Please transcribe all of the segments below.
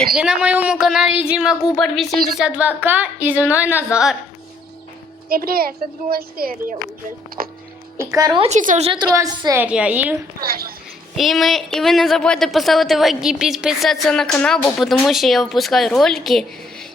привіт! Ви на моєму каналі Діма Кубар 82К і зі мною Назар. И привет, это другая серия уже. І коротше, це вже друга серія. І, і, ми, і ви не забудьте поставити лайк і підписатися на канал, бо тому що я випускаю ролики.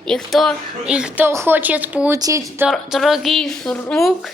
І хто, і хто хоче отримати дор- дорогий фрукт,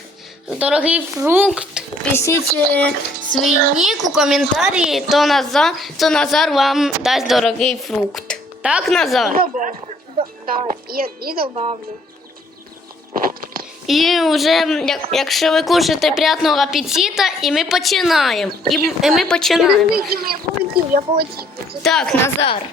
дорогий фрукт, пишіть е, свій нік у коментарі, то Назар, то Назар вам дасть дорогий фрукт. Так, Назар? Добавлю. Да, да, и, и добавлю. І вже, як, якщо ви кушаєте приятного апетита, і ми починаємо. І, і ми починаємо. Я я. Так, Назар,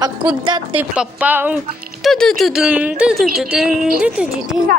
а куди ти попав? Ту-ду-ду-дун, ту-ду-ду-дун, ту-ду-ду-дун.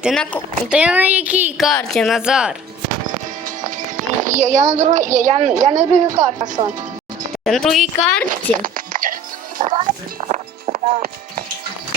Ти на, ти на якій карті, Назар? Я, я на другой, я, я, я на пошел. Ти на другій карті? Да.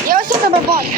Я вообще тебя бачу.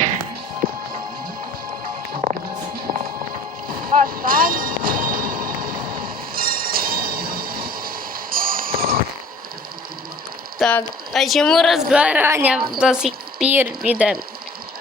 Так, а чому розгорання до сих пір піде?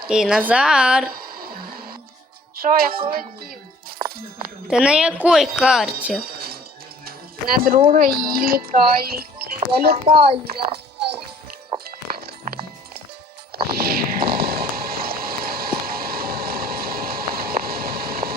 І Назар, Що, я полетів? ти на якій карті? На другой і літаю. Я літаю, я літаю.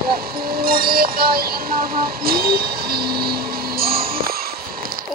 Я улітаю на гаїті.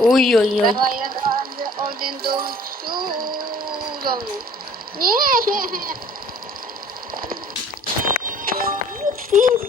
Ой-ой-ой. Давай я один долечу за мною.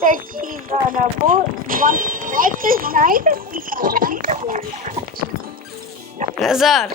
Ні. Тисячі зараз, бо вам знаєте, знаєте, скільки? Назар,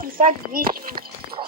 62.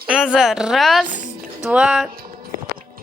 Назар, раз, два,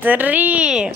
три.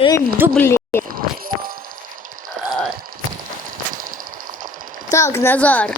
Эй, дублі. Так, Назар,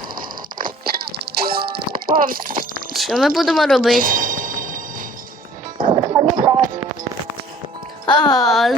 О, що ми будемо робити? пам'ятаю. Ага,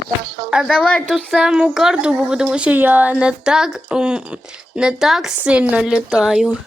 а давай ту саму карту, бо тому що я не так, м, не так сильно літаю.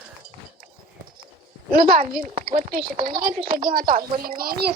Ну да, ви- подписчики, мне пишет Дима так, более-менее,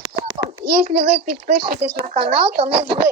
если вы подпишетесь на канал, то мы, вы,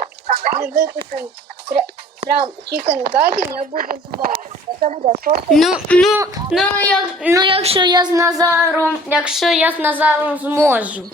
мы выпустим пря- прям чикен гадин, я буду з вами. Це буде шока. Ну, ну, ну, як, ну, якщо я з Назаром, якщо я з Назаром зможу.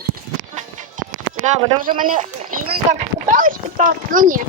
Да, потому що мене, ми так питались, питали, ну ні.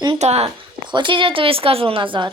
Ну так. Хочеш, я тобі скажу, Назар.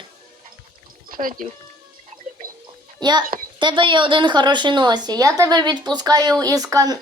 Що Я, тебе є один хороший носі. Я тебе відпускаю із кан.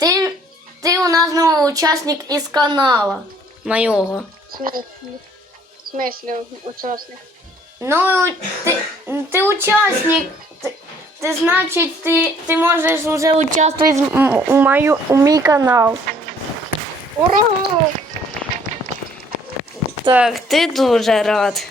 Ти, ти у нас новий учасник із канала моєго. В? В смислі учасник? Ну, ти, ти учасник. Ти, ти значить, ти, ти можеш вже участвувати з- у, мою, у мій канал. Ура! Так, ти дуже рад.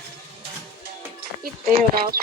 І ти рад.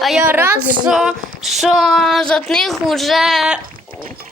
А я рад, що, що них вже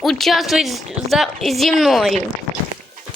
участвують зі мною.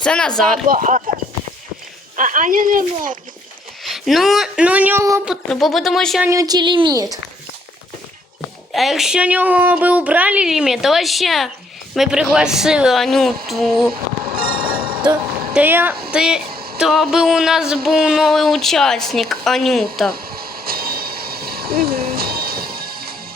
Це Назар. А, а Аня не може. Ну, ну у нього, пот- бо тому що у нього ті ліміт. А якщо у нього би убрали ліміт, то вообще ми пригласили Анюту. То, то, я, то, то би у нас був новий учасник Анюта. Угу.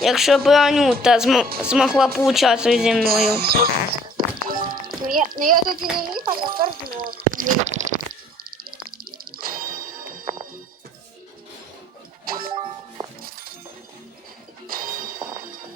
Якщо б Анюта зм- змогла поучаствувати зі мною. Ну я, ну я тоді не міг, а тепер знову.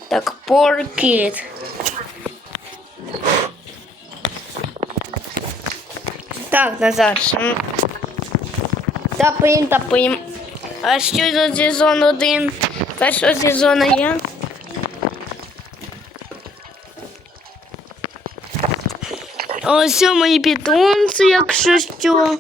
Так, kid. Так, Назар. Тапаємо, тапаємо. А що за сезон один? Першого сезону є? Ось мої питомці, якщо що.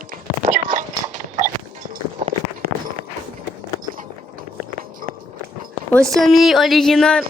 Ось мій оригінал.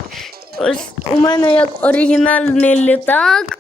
Ось у мене як оригінальний літак.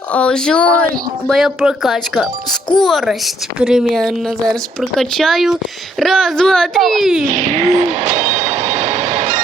А ось моя прокачка. Скорость примерно зараз прокачаю. Раз, два, три.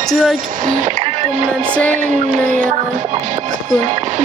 Так, і повноцінна.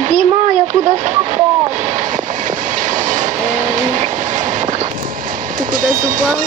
Дима, куда попал? Ти кудись упав?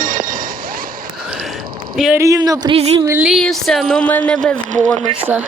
Я рівно приземлився, але в мене без бонуса.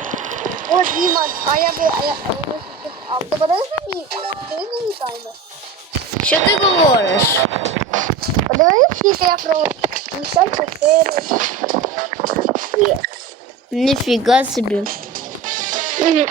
О, Дима, а я бы, а я, а я бы- а ты подивись на мій, подивись на мій таймер. Що ти говориш? Подивись, скільки я про 54. Є. Ніфіга собі. Ой,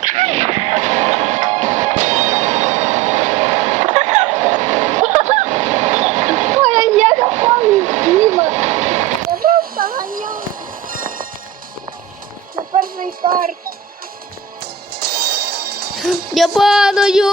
Я падаю!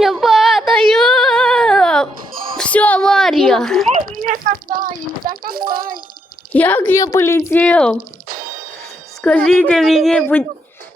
Я падаю! Все, авария! Как я полетел? Скажите мне,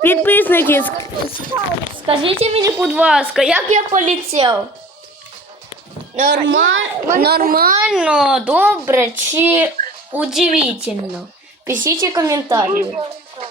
підписники, скажите мне, будь как я полетел? Нормально, нормально, добре чи удивительно? Пишіть коментарі.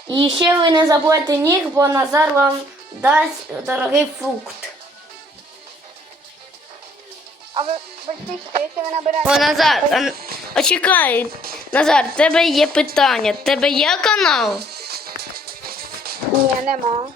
І ще ви не забудьте нік, бо Назар вам дасть дорогий фрукт. А ви подпишите, якщо ви набираєте... О, Назар, а, а чекай, Назар, в тебе є питання. В тебе є канал? Ні, нема.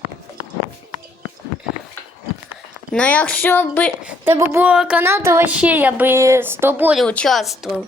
Ну, якщо б тебе був канал, то вообще я би з тобою участвував.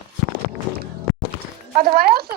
А давай я.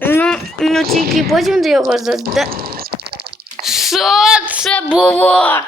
Ну, ну тільки потім ти його зада. Що це було?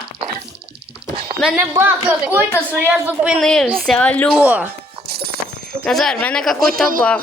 Мене баг какой-то, що я зупинився. Алло. Назар, в мене какой-то баг.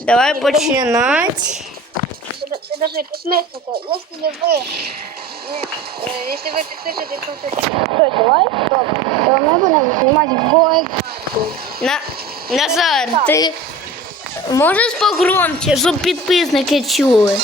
Давай починати. Подожди, Подожди, підписники, якщо ви... ви, е, Якщо то лайк, то, то ми будемо знімати бой. На... Назар, ти можеш погромче, щоб підписники чули?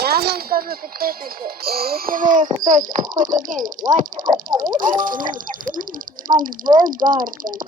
Я вам скажу, підписники, е, якщо ви хтось хоч один лайк поставите, то ми будемо знімати бой Гарден.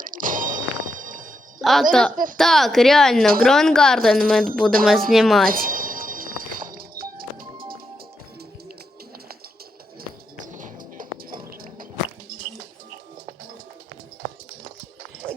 А, та, так, реально, Грон Гарден ми будемо знімати.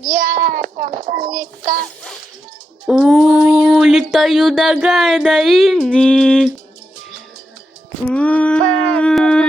Я там суета. Улетаю летаю ногой на Индии.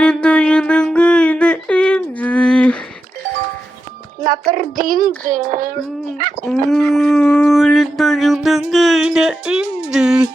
Летаю ногой на Индии. На пердинге. Улетаю ногой гайда Индии.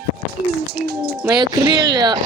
Моя крылья.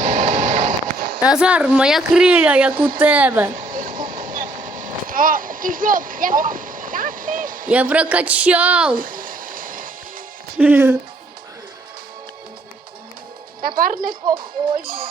Назар, моя крылья, як у тебе. А, ти що, я прокачав? Я прокачал. Тепер не похожі.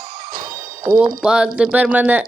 Опа, тепер в мене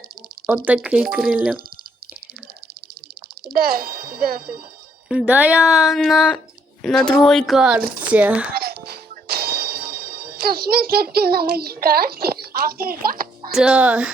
отакий крилля. Де? Де ти? Да я на, на другой карте. Та в смысле ти на моїй карті? А ти так? Да.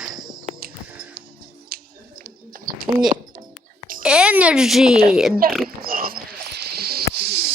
Energy.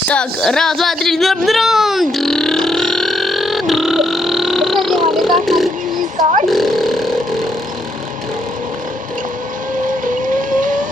Так, раз, два, три, драм, драм.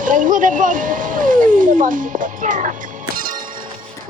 Так буде бак. Так буде бак.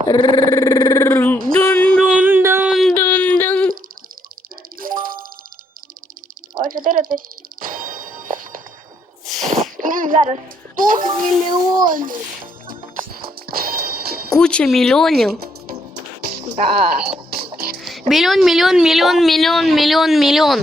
Дун-дун-дун-дун-дун. О, 4 тисячі. Зараз. 100 мільйонів. Куча мільйонів. Да. Миллион, миллион, миллион, миллион, миллион, миллион.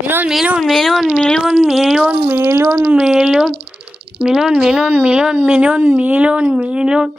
Миллион, миллион, миллион, миллион, миллион, миллион, миллион. Миллион, миллион, миллион, миллион, миллион, миллион.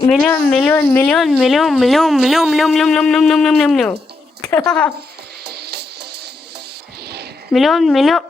Миллион, миллион, миллион, миллион, миллион, миллион, миллион, миллион, миллион, миллион, миллион, миллион. Миллион, миллион.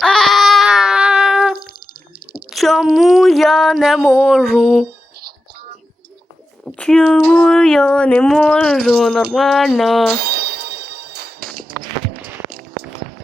А! Чому я не можу? Чому я не можу нормально?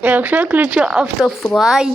Якщо я включу автофлай,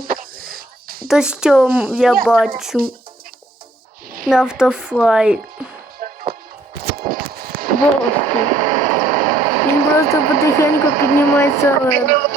то що я бачу на автофлай? Боже. Він просто потихеньку піднімається вверх.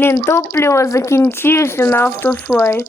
Блін, топливо закінчився на автофлай.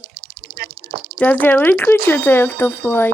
Зараз я виключу цей автофлай.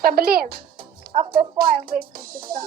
Та блін, автофайл виключився.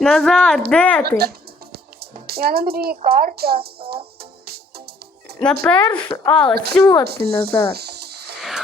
Назад, де ти? Я на другій карті, а що? На першу? А, чого ти назад?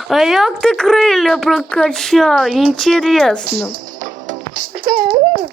А як ти крилля прокачав? Інтересно.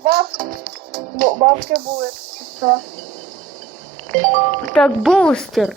Бабки. Були. Так, бустер.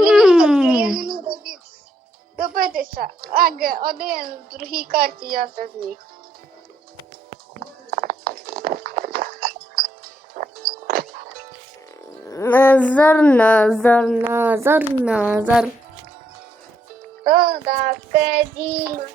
Не можу від- добитися. Аге, один, в другій карті я це зміг. Назар, Назар, Назар, Назар. О, Діма,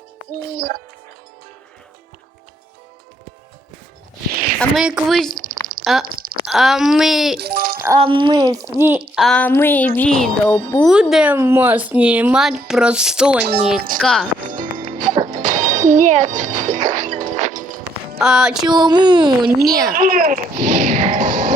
А ми колись. А, а ми. А ми сні. А ми відео будемо знімати про Соніка. Нет. А чому ні?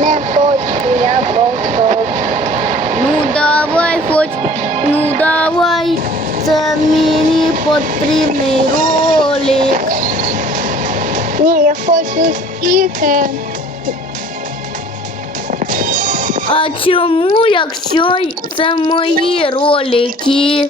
Не хочу, я просто. Ну давай хоч. Ну давай. Це мені потрібний ролик. Ні, я хочу стільки. А чому, якщо це мої ролики?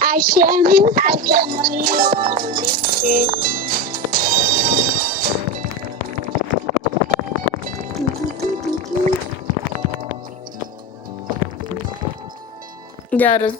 А ще він хоче мої ролики. Зараз.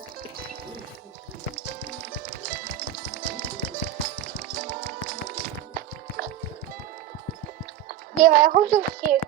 Діма, я хочу чикен.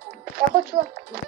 Я хочу,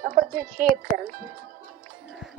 я хочу чикен.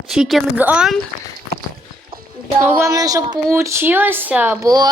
Чікінган. Да. Ну, головне, щоб получилося, бо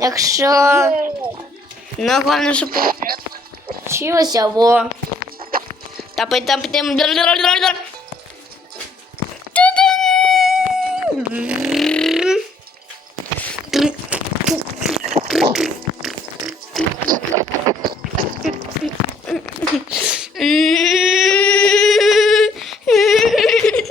якщо. Ну, головне, щоб получилося, бо. Тапай, тапай,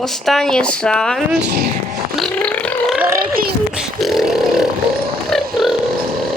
Останній.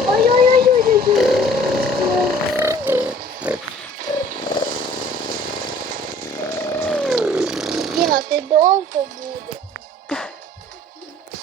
Ой-ой-ой-ой-ой. Діма, ти довго буде.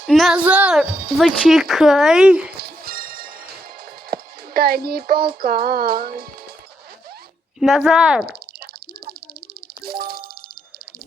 Назар, почекай. Та не пока. Назар.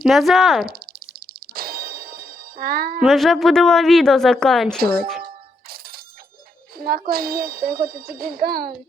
Назар, ми вже будемо відео закінчувати. наконец-то я хочу чикен.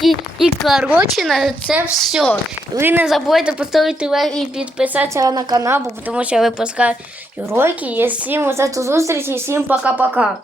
І, і коротше, на це все. Ви не забудьте поставити лайк і підписатися на канал, бо тому що я випускаю ролики. І всім за цю зустріч і всім пока-пока.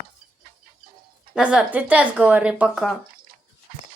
Назар, ти теж говори пока.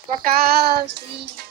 Пока всім.